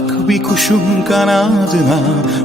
bir kuşun kanadına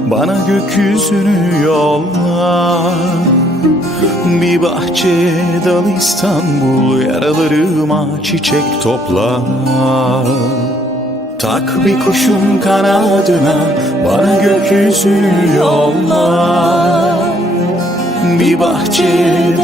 Bana gökyüzünü yolla. Bir bahçe dal İstanbul Yaralarıma çiçek topla. Tak bir kuşun kanadına Bana gökyüzünü yolla. Bir bahçe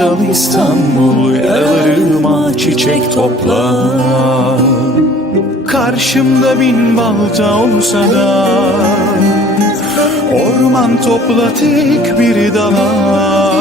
dal İstanbul Yaralarıma çiçek topla Karşımda bin balta olsa da Orman topla tek bir dala.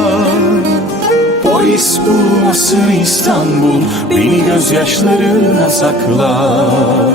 Polis bulmasın İstanbul Beni gözyaşlarına saklar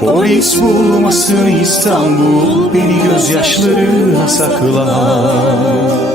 Polis bulmasın İstanbul Beni gözyaşlarına saklar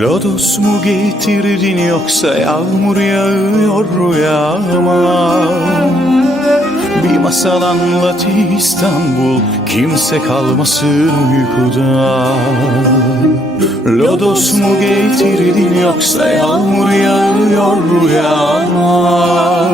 Lodos mu getirdin yoksa yağmur yağıyor rüyama? Bir masal anlat İstanbul kimse kalmasın uykuda. Lodos mu getirdin yoksa yağmur yağıyor rüyama?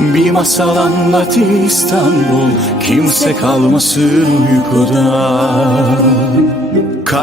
Bir masal anlat İstanbul Kimse kalmasın uykuda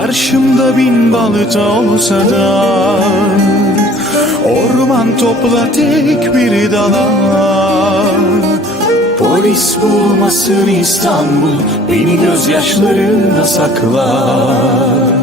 Karşımda bin balıta olsa da Orman topla tek bir dala Polis bulmasın İstanbul Beni gözyaşlarına saklar.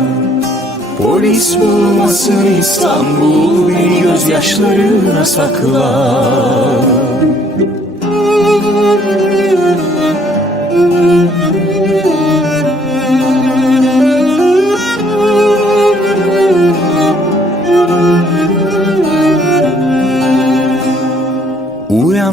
Polis bulmasın İstanbul Beni gözyaşlarına saklar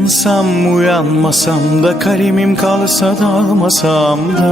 Uyansam uyanmasam da kalemim kalsa da masamda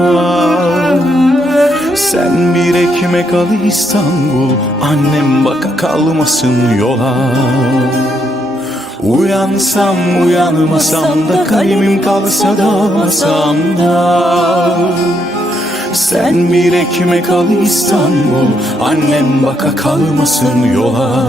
Sen bir ekmek al İstanbul Annem baka kalmasın yola. Uyansam uyanmasam da kalemim kalsa da masamda Sen bir ekmek al İstanbul Annem baka kalmasın yola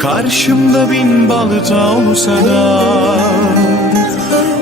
Karşımda bin balta olsa da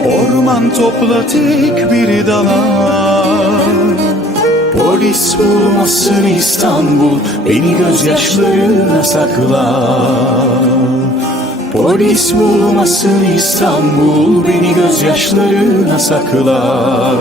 Orman topla tek bir dala. Polis bulmasın İstanbul Beni gözyaşlarına saklar Polis bulmasın İstanbul Beni gözyaşlarına saklar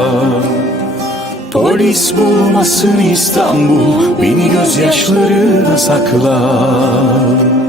Polis bulmasın İstanbul Beni gözyaşlarına saklar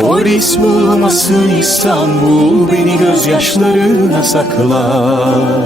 Polis bulmasın İstanbul Beni gözyaşlarına saklar